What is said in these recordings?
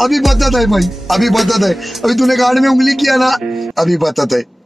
अभी बताता है भाई, अभी बदत है। अभी तूने गाड़ी में उंगली किया ना, अभी बताता है।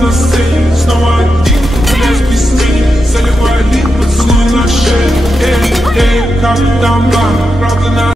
на сцене Снова один, гулять без тени Заливай лик, поцелуй на шее Эй, эй, капитан Бар Правда на